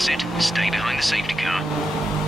pass it. Stay behind the safety car.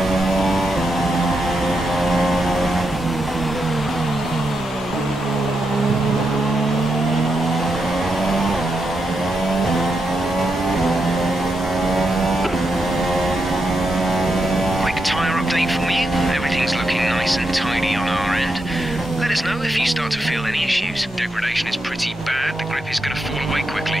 Us know if you start to feel any issues. Degradation is pretty bad. The grip is going to fall away quickly.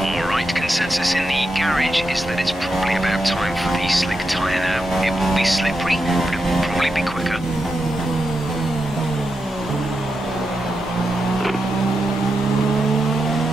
Alright, consensus in the garage is that it's probably about time for the slick tyre now. It will be slippery, but it will probably be quicker.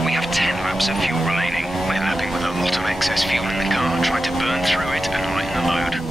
We have 10 laps of fuel remaining. We're lapping with a lot of excess fuel in the car. Try to burn through it and lighten the load.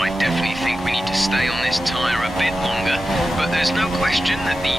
I definitely think we need to stay on this tyre a bit longer, but there's no question that the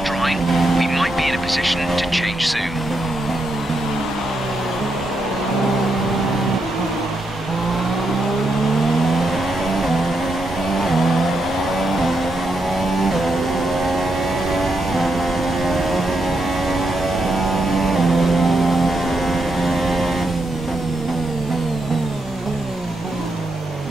track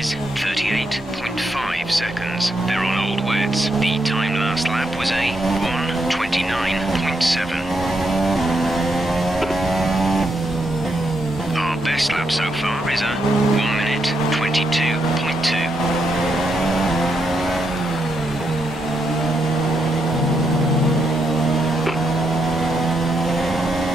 is 38.5 seconds. They're on old words. The time last lap was a 129.7. Our best lap so far is a 1 minute 22.2.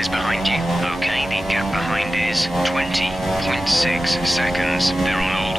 is behind you. Okay, the gap behind is 20.6 seconds. They're on all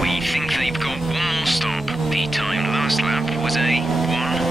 we think they've got one more stop. The time last lap was a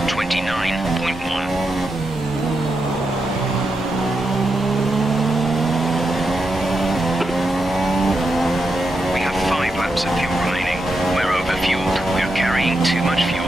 129.1. We have five laps of fuel remaining. We're overfueled. We're carrying too much fuel.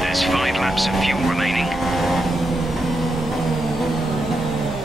There's five laps of fuel remaining.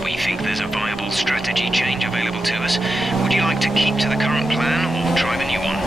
We think there's a viable strategy change available to us. Would you like to keep to the current plan or try the new one?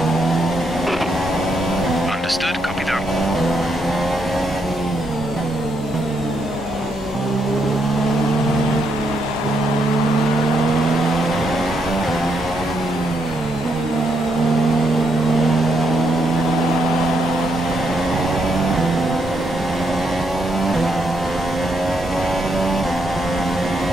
Understood, copy that.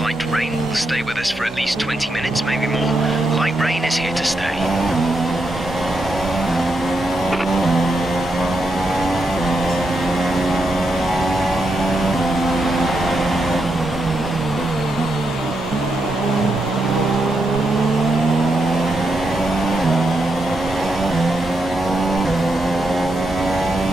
Light rain will stay with for at least 20 minutes, maybe more. Light rain is here to stay.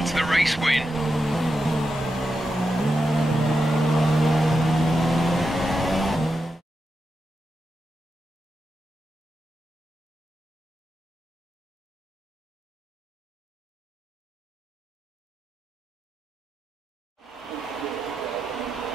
That's the race win.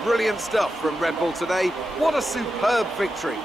Brilliant stuff from Red Bull today. What a superb victory.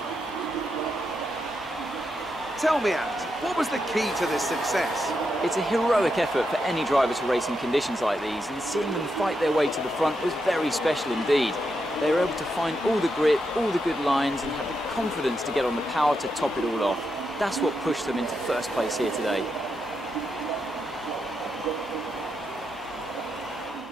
Tell me, Ant, what was the key to this success? It's a heroic effort for any driver to race in conditions like these, and seeing them fight their way to the front was very special indeed. They were able to find all the grip, all the good lines, and had the confidence to get on the power to top it all off. That's what pushed them into first place here today.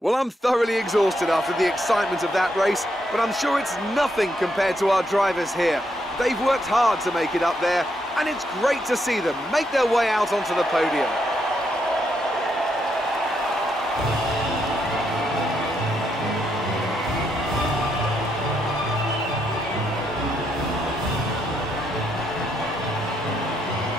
Well, I'm thoroughly exhausted after the excitement of that race, but I'm sure it's nothing compared to our drivers here. They've worked hard to make it up there, and it's great to see them make their way out onto the podium.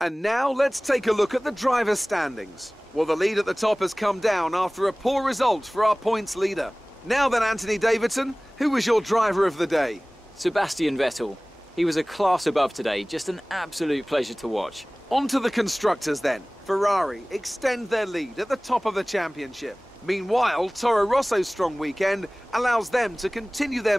And now let's take a look at the driver's standings. Well, the lead at the top has come down after a poor result for our points leader. Now then, Anthony Davidson, who was your driver of the day? Sebastian Vettel. He was a class above today, just an absolute pleasure to watch. On to the constructors then. Ferrari extend their lead at the top of the championship. Meanwhile, Toro Rosso's strong weekend allows them to continue their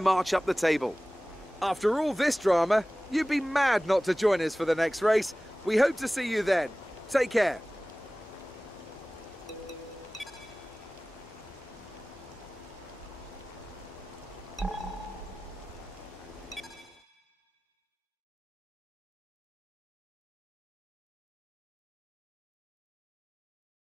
march up the table. After all this drama, you'd be mad not to join us for the next race. We hope to see you then. Take care.